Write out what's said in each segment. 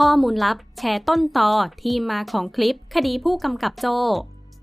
ข้อมูลลับ แชร์ต้นต่อที่มาของคลิป คดีผู้กำกับโจ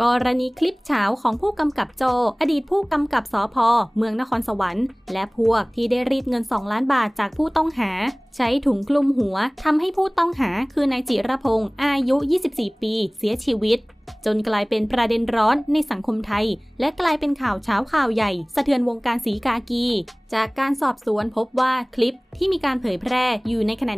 กรณีคลิปเฉาของผู้กำกับโจ อดีตผู้กำกับสอพอเมืองนครสวรรค์ และพวกที่ได้รีดเงิน 2 ล้านบาทจากผู้ต้องหา ใช้ถุงคลุมหัวทำให้ผู้ต้องหาคือนายจิรพงศ์อายุ 24 ปี เสียชีวิต จนกลายเป็นประเด็นร้อนในสังคมไทย และกลายเป็นข่าวเช้าข่าวใหญ่ สะเทือนวงการสีกากี จากการสอบสวนพบว่าคลิปที่มีการเผยแพร่อยู่ในขณะ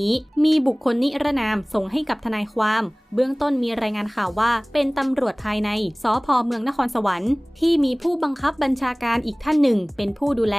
นี้ มีบุคคลนิรนามส่งให้กับทนายความ เบื้องต้นมีรายงานข่าวว่า เป็นตำรวจภายในสพเมืองนครสวรรค์ที่มีผู้บังคับบัญชาการอีกท่านหนึ่ง เป็นผู้ดูแล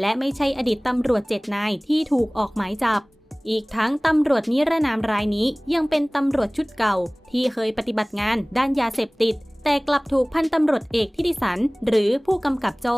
และไม่ใช่อดีตตำรวจเจ็ดนายที่ถูกออกหมายจับ อีกทั้งตำรวจนิรนามรายนี้ยังเป็นตำรวจชุดเก่า ที่เคยปฏิบัติงานด้านยาเสพติด แต่กลับถูกพันตำรวจเอกทิติสัน หรือผู้กำกับโจ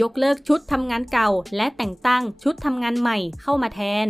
ยกเลิกชุดทำงานเก่า และแต่งตั้งชุดทำงานใหม่เข้ามาแทน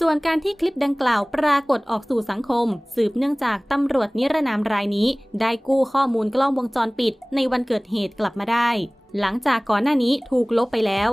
ส่วนการที่คลิปดังกล่าวปรากฏออกสู่สังคม สืบเนื่องจากตำรวจนิรนามรายนี้ ได้กู้ข้อมูลกล้องวงจรปิด ในวันเกิดเหตุกลับมาได้ หลังจากก่อนหน้านี้ถูกลบไปแล้ว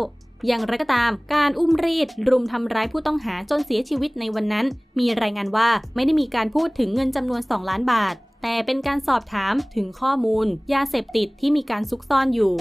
อย่างไรก็ตาม การอุ้มรีด รุมทำร้ายผู้ต้องหาจนเสียชีวิตในวันนั้น มีรายงานว่าไม่ได้มีการพูดถึงเงินจำนวน 2 ล้านบาท แต่เป็นการสอบถามถึงข้อมูล ยาเสพติดที่มีการซุกซ่อนอยู่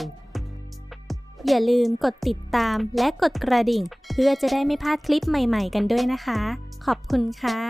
อย่าลืมกดติดตามและกดกระดิ่ง เพื่อจะได้ไม่พลาดคลิปใหม่ ๆ กันด้วยนะคะ ขอบคุณค่ะ